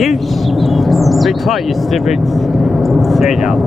You be quiet, you stupid. Say now.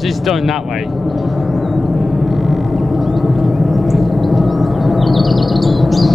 She's going that way.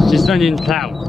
She's going in cloud.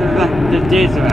the, the days are.